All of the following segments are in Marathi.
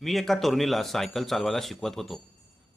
मी एका तरुणीला सायकल चालवायला शिकवत होतो.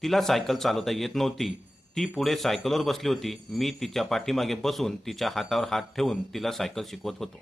तिला सायकल चालवता येत नव्हती. ती पुढे सायकलवर बसली होती. मी तिच्या पाठीमागे बसून तिच्या हातावर हात ठेवून तिला सायकल शिकवत होतो.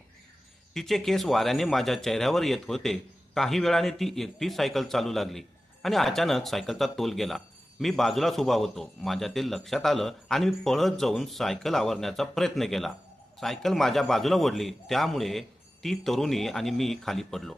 तिचे केस वाऱ्याने माझ्या चेहऱ्यावर येत होते. काही वेळाने ती एकटी सायकल चालू लागली आणि अचानक सायकलचा तोल गेला. मी बाजूलाच उभा होतो. माझ्या ते लक्षात आलं आणि मी पळत जाऊन सायकल आवरण्याचा प्रयत्न केला. सायकल माझ्या बाजूला ओढली. त्यामुळे ती तरुणी आणि मी खाली पडलो.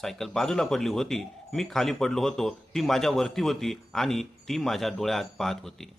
सायकल बाजूला पडली होती. मी खाली पडलो होतो. ती माझ्या वरती होती आणि ती माझ्या डोळ्यात पाहत होती.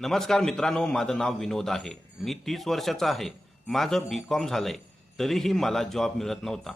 नमस्कार मित्रांनो माझं नाव विनोद आहे. मी तीस वर्षाचा आहे. माझं बी कॉम झालं आहे तरीही मला जॉब मिळत नव्हता.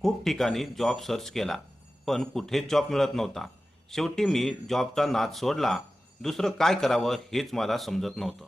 खूप ठिकाणी जॉब सर्च केला पण कुठेच जॉब मिळत नव्हता. शेवटी मी जॉबचा नाद सोडला. दुसरं काय करावं हेच मला समजत नव्हतं.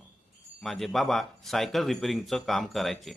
माझे बाबा सायकल रिपेरिंगचं काम करायचे.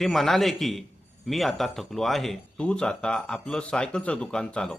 ते म्हणाले की मी आता थकलो आहे. तूच आता आपलं सायकलचं दुकान चालव.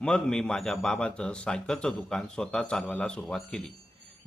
मग मी माझ्या बाबाचं सायकलचं दुकान स्वतः चालवायला सुरुवात केली.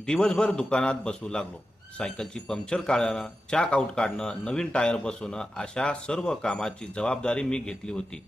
दिवसभर दुकानात बसू लागलो. सायकलची पंक्चर काढणं चाक आऊट काढणं नवीन टायर बसवणं अशा सर्व कामाची जबाबदारी मी घेतली होती.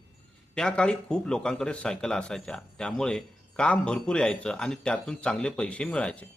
त्या काळी खूप लोकांकडे सायकल असायच्या. त्यामुळे काम भरपूर यायचं आणि त्यातून चांगले पैसे मिळायचे.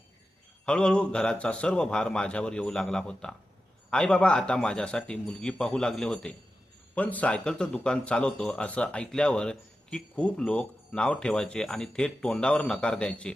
हळूहळू घराचा सर्व भार माझ्यावर येऊ लागला होता. आई बाबा आता माझ्यासाठी मुलगी पाहू लागले होते. पण सायकलचं दुकान चालवतो असं ऐकल्यावर की खूप लोक नाव ठेवायचे आणि थेट तोंडावर नकार द्यायचे.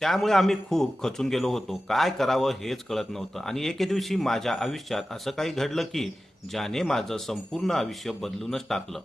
त्यामुळे आम्ही खूप खचून गेलो होतो. काय करावं हेच कळत नव्हतं. आणि एके दिवशी माझ्या आयुष्यात असं काही घडलं की ज्याने माझं संपूर्ण आयुष्य बदलूनच टाकलं.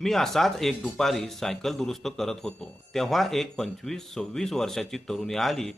मी असाच एक दुपारी सायकल दुरुस्त करत होतो. तेव्हा एक पंचवीस सव्वीस वर्षाची तरुणी आली.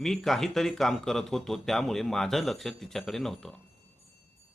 मी काहीतरी काम करत होतो. त्यामुळे माझं लक्ष तिच्याकडे नव्हतं.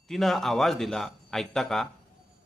तिनं आवाज दिला ऐकता का?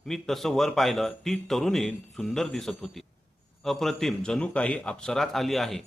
मी तसं वर पाहिलं ती तरुणी सुंदर दिसत होती. अप्रतिम जणू काही अप्सरात आली आहे.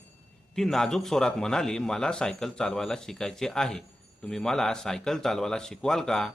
ती नाजूक स्वरात म्हणाली मला सायकल चालवायला शिकायचे आहे. तुम्ही मला सायकल चालवायला शिकवाल का?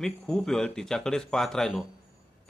मी खूप वेळ तिच्याकडेच पाहत राहिलो.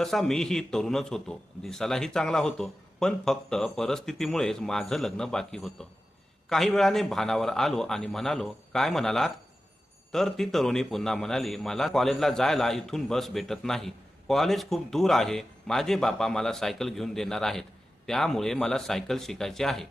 तसा मीही तरुणच होतो. दिसायलाही चांगला होतो पण फक्त परिस्थितीमुळेच माझं लग्न बाकी होतं. काही वेळाने भानावर आलो आणि म्हणालो काय म्हणालात? तर ती तरुणी पुन्हा म्हणाली मला कॉलेजला जायला इथून बस भेटत नाही. कॉलेज खूप दूर आहे. माझे बापा मला सायकल घेऊन देणार आहेत. त्यामुळे मला सायकल शिकायची आहे.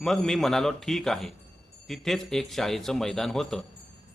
मग मी म्हणालो ठीक आहे. तिथेच एक शाळेचं मैदान होतं.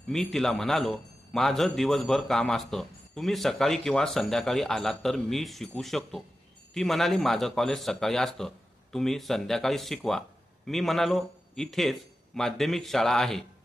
मी तिला म्हणालो माझं दिवसभर काम असतं. तुम्ही सकाळी किंवा संध्याकाळी आलात तर मी शिकू शकतो. ती म्हणाली माझं कॉलेज सकाळी असतं. तुम्ही संध्याकाळी शिकवा. मी म्हणालो इथेच माध्यमिक शाळा आहे.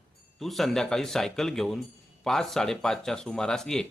तू संध्याकाळी सायकल घेऊन पाच साडेपाचच्या सुमारास ये.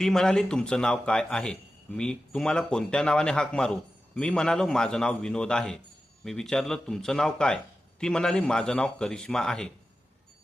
ती म्हणाली तुमचं नाव काय आहे? मी तुम्हाला कोणत्या नावाने हाक मारू? मी म्हणालो माझं नाव विनोद आहे. मी विचारलं तुमचं नाव काय? ती म्हणाली माझं नाव करिश्मा आहे.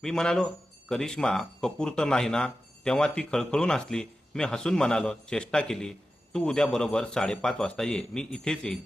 मी म्हणालो करिश्मा कपूर तर नाही ना? तेव्हा ती खळखळून हसली. मी हसून म्हणालो चेष्टा केली. तू उद्या बरोबर साडेपाच वाजता ये. मी इथेच येईन.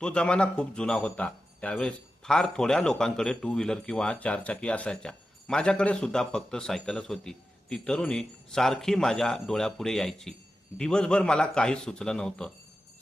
तो जमाना खूप जुना होता. त्यावेळेस फार थोड्या लोकांकडे टू व्हीलर किंवा चारचाकी असायच्या. माझ्याकडे सुद्धा फक्त सायकलच होती. ती तरुणी सारखी माझ्या डोळ्यापुढे यायची. दिवसभर मला काहीच सुचलं नव्हतं.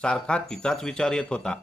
सारखा तिचाच विचार येत होता.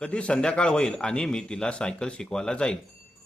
कधी संध्याकाळ होईल आणि मी तिला सायकल शिकवायला जाईल.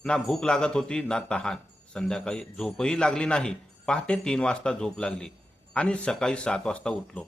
ना भूक लागत होती ना तहान. संध्याकाळी झोपही लागली नाही. पहाटे तीन वाजता झोप लागली आणि सकाळी सात वाजता उठलो.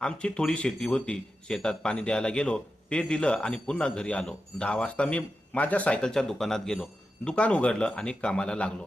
आमची थोडी शेती होती. शेतात पाणी द्यायला गेलो ते दिलं आणि पुन्हा घरी आलो. दहा वाजता मी माझ्या सायकलच्या दुकानात गेलो. दुकान उघडलं आणि कामाला लागलो.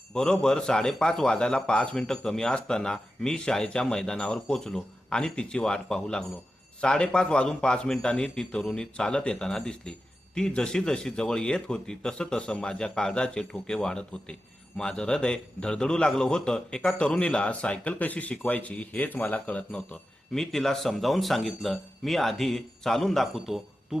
बरोबर साडेपाच वाजायला पाच मिनटं कमी असताना मी शाळेच्या मैदानावर पोचलो आणि तिची वाट पाहू लागलो. साडेपाच वाजून पाच मिनिटांनी ती तरुणी चालत येताना दिसली. ती जशी जशी जवळ येत होती तसं तसं माझ्या काळजाचे ठोके वाढत होते. माझं हृदय धडधडू लागलं होतं. एका तरुणीला सायकल कशी शिकवायची हेच मला कळत नव्हतं. मी तिला समजावून सांगितलं मी आधी चालून दाखवतो. तू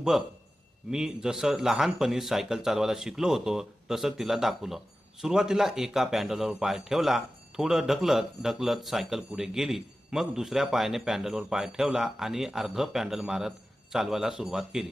बघ मी जसं लहानपणी सायकल चालवायला शिकलो होतो तसं तिला दाखवलं. सुरुवातीला एका पॅन्डलवर पाय ठेवला थोडं ढकलत ढकलत सायकल पुढे गेली. मग दुसऱ्या पायाने पॅन्डलवर पाय ठेवला आणि अर्ध पॅन्डल मारत चालवायला सुरुवात केली.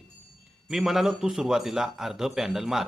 मी म्हणालो तू सुरुवातीला अर्ध पॅन्डल मार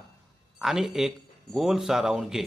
आणि एक गोलसा राऊंड घे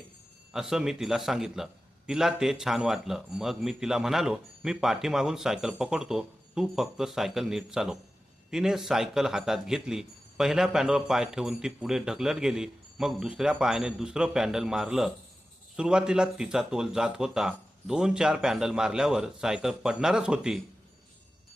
असं मी तिला सांगितलं. तिला ते छान वाटलं. मग मी तिला म्हणालो मी पाठीमागून सायकल पकडतो तू फक्त सायकल नीट चालव. तिने सायकल हातात घेतली पहिल्या पॅन्डलवर पाय ठेवून ती पुढे ढकलत गेली. मग दुसऱ्या पायाने दुसरं पॅन्डल मारलं. सुरुवातीला तिचा तोल जात होता. दोन चार पॅन्डल मारल्यावर सायकल पडणारच होती.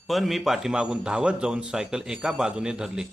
पण मी पाठीमागून धावत जाऊन सायकल एका बाजूने धरली.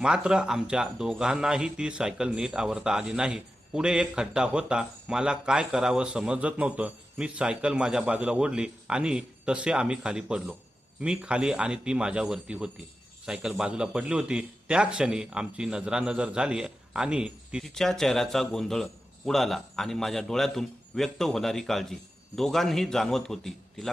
मात्र आमच्या दोघांनाही ती सायकल नीट आवरता आली नाही. पुढे एक खड्डा होता. मला काय करावं समजत नव्हतं. मी सायकल माझ्या बाजूला ओढली आणि तसे आम्ही खाली पडलो. मी खाली आणि ती माझ्यावरती होती. सायकल बाजूला पडली होती. त्या क्षणी आमची नजरानजर झाली आणि तिच्या चेहऱ्याचा गोंधळ उडाला आणि माझ्या डोळ्यातून व्यक्त होणारी काळजी. दोघांही जाणवत होती. तिला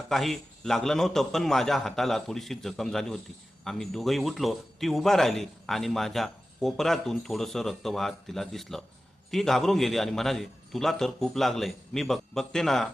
काही लागलं नव्हतं पण माझ्या हाताला थोडीशी जखम झाली होती. आम्ही दोघंही उठलो. ती उभा राहिली आणि माझ्या कोपऱ्यातून थोडंसं रक्त वाहत तिला दिसलं. ती घाबरून गेली आणि म्हणाली तुला तर खूप लागलंय. मी बघ बघते ना.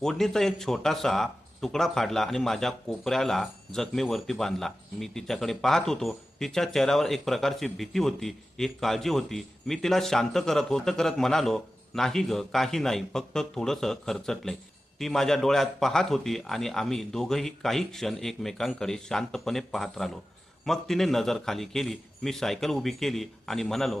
ओढणीचा एक छोटासा तुकडा फाडला आणि माझ्या कोपऱ्याला जखमेवरती बांधला. मी तिच्याकडे पाहत होतो. तिच्या चेहऱ्यावर एक प्रकारची भीती होती एक काळजी होती. मी तिला शांत करत होत करत म्हणालो नाही ग काही नाही फक्त थोडंसं खरचटलंय. ती माझ्या डोळ्यात पाहत होती आणि आम्ही दोघंही काही क्षण एकमेकांकडे शांतपणे पाहत राहिलो. मग तिने नजर खाली केली मी सायकल उभी केली आणि म्हणालो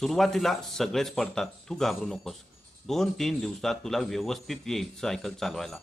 सुरुवातीला सगळेच पडतात तू घाबरू नकोस. दोन तीन दिवसात तुला व्यवस्थित येईल सायकल चालवायला.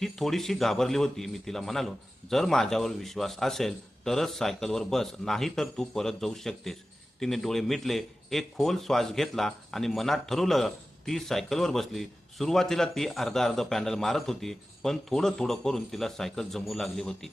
ती थोडीशी घाबरली होती मी तिला म्हणालो जर माझ्यावर विश्वास असेल तरच सायकलवर बस नाही तर तू परत जाऊ शकतेस. तिने डोळे मिटले एक खोल श्वास घेतला आणि मनात ठरवलं ती सायकलवर बसली. सुरुवातीला ती अर्धा अर्धा पॅनल मारत होती पण थोडं थोडं करून तिला सायकल जमू लागली होती.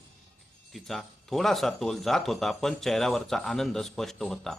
तिचा थोडासा तोल जात होता पण चेहऱ्यावरचा आनंद स्पष्ट होता.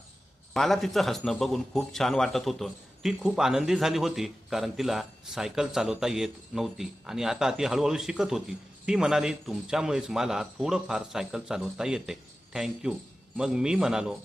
मला तिचं हसणं बघून खूप छान वाटत होतं. ती खूप आनंदी झाली होती कारण तिला सायकल चालवता येत नव्हती आणि आता ती हळूहळू शिकत होती. ती म्हणाली तुमच्यामुळेच मला थोडंफार सायकल चालवता येते. थँक्यू मग मी म्हणालो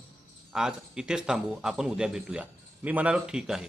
आज इथेच थांबू आपण उद्या भेटूया. मी म्हणालो ठीक आहे.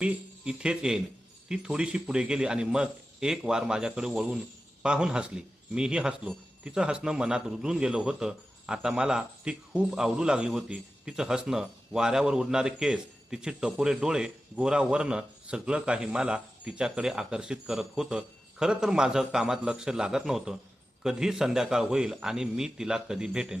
मी इथेच येईन. ती थोडीशी पुढे गेली आणि मग एक वार माझ्याकडे वळून पाहून हसली. मीही हसलो. तिचं हसणं मनात रुजून गेलं होतं. आता मला ती खूप आवडू लागली होती. तिचं हसणं वाऱ्यावर उडणारे केस तिचे टपोरे डोळे गोरा वर्ण सगळं काही मला तिच्याकडे आकर्षित करत होतं. खरं तर माझं कामात लक्ष लागत नव्हतं. कधी संध्याकाळ होईल आणि मी तिला कधी भेटेन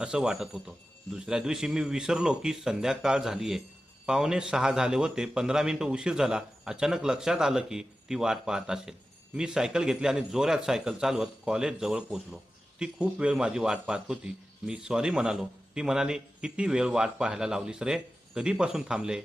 असं वाटत होतं. दुसऱ्या दिवशी मी विसरलो की संध्याकाळ झाली आहे पावणे सहा झाले होते पंधरा मिनिटं उशीर झाला. अचानक लक्षात आलं की ती वाट पाहत असेल. मी सायकल घेतली आणि जोरात सायकल चालवत कॉलेजजवळ पोहोचलो. ती खूप वेळ माझी वाट पाहत होती. मी सॉरी म्हणालो. ती म्हणाली किती वेळ वाट पाहायला लावलीस रे? कधीपासून थांबले?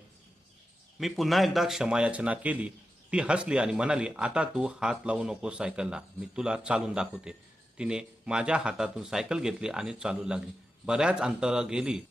मी पुन्हा एकदा क्षमायाचना केली. ती हसली आणि म्हणाली आता तू हात लावू नको सायकलला. मी तुला चालून दाखवते. तिने माझ्या हातातून सायकल घेतली आणि चालू लागली. बऱ्याच अंतर गेली.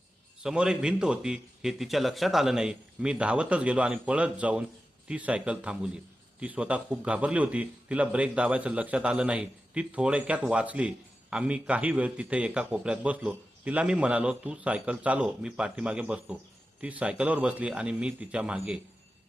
समोर एक भिंत होती. हे तिच्या लक्षात आलं नाही. मी धावतच गेलो आणि पळत जाऊन ती सायकल थांबवली. ती स्वतः खूप घाबरली होती. तिला ब्रेक दाबायचं लक्षात आलं नाही. ती थोडक्यात वाचली. आम्ही काही वेळ तिथे एका कोपऱ्यात बसलो. तिला मी म्हणालो तू सायकल चालव. मी पाठीमागे बसतो. ती सायकलवर बसली आणि मी तिच्यामागे.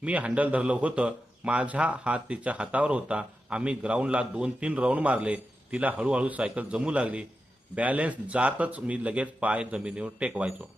मी हँडल धरलं होतं. माझा हात तिच्या हातावर होता. आम्ही ग्राउंडला दोन तीन राऊंड मारले. तिला हळूहळू सायकल जमू लागली. बॅलेन्स जातच मी लगेच पाय जमिनीवर टेकवायचो.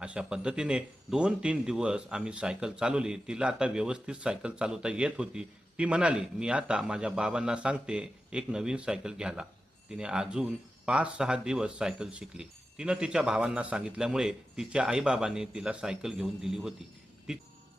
अशा पद्धतीने दोन तीन दिवस आम्ही सायकल चालवली. तिला आता व्यवस्थित सायकल चालवता येत होती. ती म्हणाली मी आता माझ्या बाबांना सांगते एक नवीन सायकल घ्यायला. तिने अजून पाच सहा दिवस सायकल शिकली. तिनं तिच्या भावांना सांगितल्यामुळे तिच्या आईबाबांनी तिला सायकल घेऊन दिली होती. ती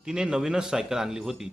तिने नवीनच सायकल आणली होती.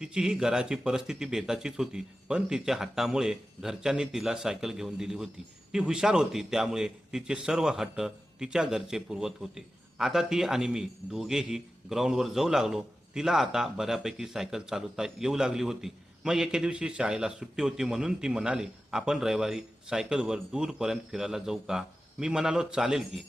तिचीही घराची परिस्थिती बेताचीच होती पण तिच्या हट्टामुळे घरच्यांनी तिला सायकल घेऊन दिली होती. ती हुशार होती त्यामुळे तिचे सर्व हट्ट तिच्या घरचे पुरवत होते. आता ती आणि मी दोघेही ग्राउंडवर जाऊ लागलो. तिला आता बऱ्यापैकी सायकल चालवता येऊ लागली होती. मग एके दिवशी शाळेला सुट्टी होती म्हणून ती म्हणाली आपण रविवारी सायकलवर दूरपर्यंत फिरायला जाऊ का? मी म्हणालो चालेल की.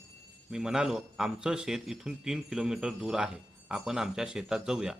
मी म्हणालो आमचं शेत इथून तीन किलोमीटर दूर आहे. आपण आमच्या शेतात जाऊया.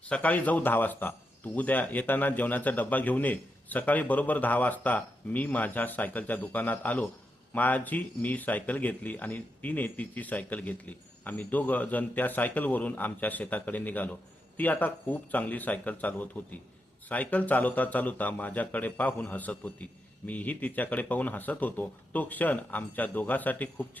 सकाळी जाऊ दहा वाजता. तू उद्या येताना जेवणाचा डब्बा घेऊन ये. सकाळी बरोबर दहा वाजता मी माझ्या सायकलच्या दुकानात आलो. माझी मी सायकल घेतली आणि तिने तिची सायकल घेतली. आम्ही दोघं जण त्या सायकलवरून आमच्या शेताकडे निघालो. ती आता खूप चांगली सायकल चालवत होती. सायकल चालवता चालवता माझ्याकडे पाहून हसत होती. मीही तिच्याकडे पाहून हसत होतो. तो क्षण आमच्या दोघांसाठी खूप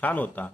छान होता.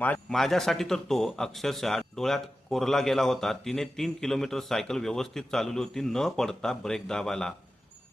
मा- माझ्यासाठी तर तो अक्षरशः डोळ्यात कोरला गेला होता. तिने तीन किलोमीटर सायकल व्यवस्थित चालवली होती. न पडता ब्रेक दाबायला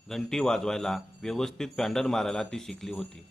घंटी वाजवायला व्यवस्थित पॅन्डल मारायला ती शिकली होती.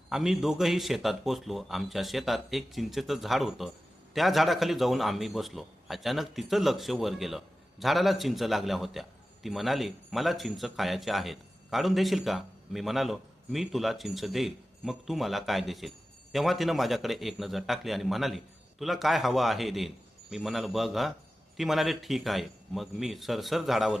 आम्ही दोघंही शेतात पोचलो. आमच्या शेतात एक चिंचेचं झाड होतं. त्या झाडाखाली जाऊन आम्ही बसलो. अचानक तिचं लक्ष वर गेलं. झाडाला चिंच लागल्या होत्या. ती म्हणाली मला चिंच खायचे आहेत. काढून देशील का? मी म्हणालो मी तुला चिंच देईल. मग तू मला काय देशील? तेव्हा तिनं माझ्याकडे एक नजर टाकली आणि म्हणाली तुला काय हवं आहे देईन मी म्हणालो बघ हा. ती म्हणाली ठीक आहे. मग मी सरसर झाडावर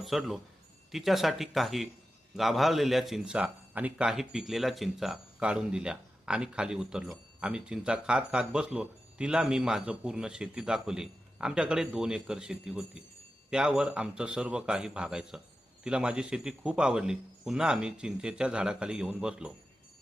चढलो. तिच्यासाठी काही गाभारलेल्या चिंचा आणि काही पिकलेल्या चिंचा काढून दिल्या आणि खाली उतरलो. आम्ही चिंचा खात खात बसलो. तिला मी माझं पूर्ण शेती दाखवली. आमच्याकडे दोन एकर शेती होती. त्यावर आमचं सर्व काही भागायचं. तिला माझी शेती खूप आवडली. पुन्हा आम्ही चिंचेच्या झाडाखाली येऊन बसलो.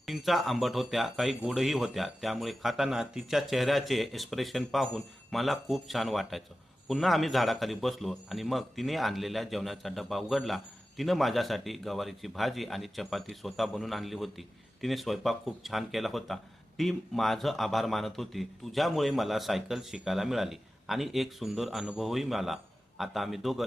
चिंचा आंबट होत्या काही गोडही होत्या. त्यामुळे खाताना तिच्या चेहऱ्याचे एक्सप्रेशन पाहून मला खूप छान वाटायचं. पुन्हा आम्ही झाडाखाली बसलो आणि मग तिने आणलेल्या जेवणाचा डबा उघडला. तिनं माझ्यासाठी गवारीची भाजी आणि चपाती स्वतः बनवून आणली होती. तिने स्वयंपाक खूप छान केला होता. ती माझं आभार मानत होती. तुझ्यामुळे मला सायकल शिकायला मिळाली आणि एक सुंदर अनुभवही मिळाला आता आम्ही दोघं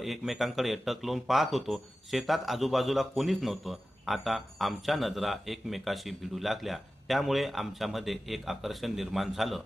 एकमेकांकडे टक लावून पाहत होतो. शेतात आजूबाजूला कोणीच नव्हतं. आता आमच्या नजरा एकमेकाशी भिडू लागल्या. त्यामुळे आमच्यामध्ये एक आकर्षण निर्माण झालं.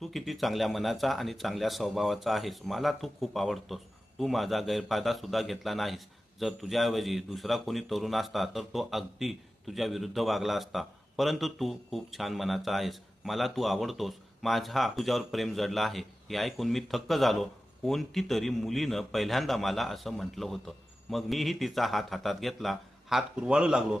तू किती चांगल्या मनाचा आणि चांगल्या स्वभावाचा आहेस. मला तू खूप आवडतोस. तू माझा गैरफायदा सुद्धा घेतला नाहीस. जर तुझ्याऐवजी दुसरा कोणी तरुण असता तर तो अगदी तुझ्या विरुद्ध वागला असता. परंतु तू खूप छान मनाचा आहेस. मला तू आवडतोस. माझा तुझ्यावर प्रेम जडला आहे. हे ऐकून मी थक्क झालो. कोणती तरी मुलीनं पहिल्यांदा मला असं म्हटलं होतं. मग मीही तिचा हात हातात घेतला. हात कुरवाळू लागलो.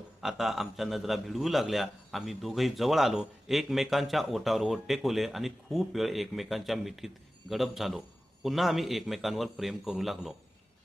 आता आमच्या नजरा भिडवू लागल्या. आम्ही दोघंही जवळ आलो. एकमेकांच्या ओठावर ओठ टेकवले आणि खूप वेळ एकमेकांच्या मिठीत गडप झालो. पुन्हा आम्ही एकमेकांवर प्रेम करू लागलो.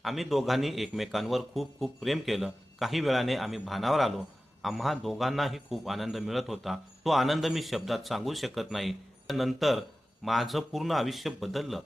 आम्ही दोघांनी एकमेकांवर खूप खूप प्रेम केलं. काही वेळाने आम्ही भानावर आलो. आम्हा दोघांनाही खूप आनंद मिळत होता. तो आनंद मी शब्दात सांगू शकत नाही. नंतर माझं पूर्ण आयुष्य बदललं.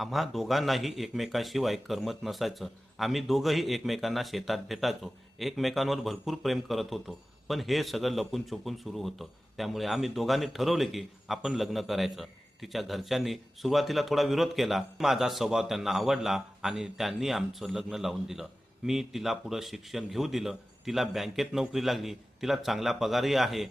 आम्हा दोघांनाही एकमेकाशिवाय करमत नसायचं. आम्ही दोघंही एकमेकांना शेतात भेटायचो. एकमेकांवर भरपूर प्रेम करत होतो. पण हे सगळं लपून छुपून सुरू होतं. त्यामुळे आम्ही दोघांनी ठरवले की आपण लग्न करायचं. तिच्या घरच्यांनी सुरुवातीला थोडा विरोध केला. माझा स्वभाव त्यांना आवडला आणि त्यांनी आमचं लग्न लावून दिलं. मी तिला पुढं शिक्षण घेऊ दिलं. तिला बँकेत नोकरी लागली. तिला चांगला पगारही आहे.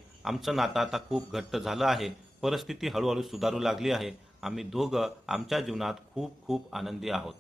आमचं नातं आता खूप घट्ट झालं आहे. परिस्थिती हळूहळू सुधारू लागली आहे. आम्ही दोघं आमच्या जीवनात खूप खूप आनंदी आहोत.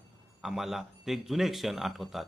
आम्हाला ते जुने क्षण आठवतात.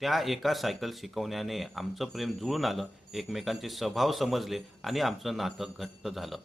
त्या एका सायकल शिकवण्याने आमचं प्रेम जुळून आलं एकमेकांचे स्वभाव समजले आणि आमचं नातं घट्ट झालं.